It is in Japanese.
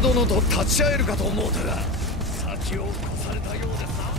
殿と立ち会えるかと思うたが先を越されたようですな。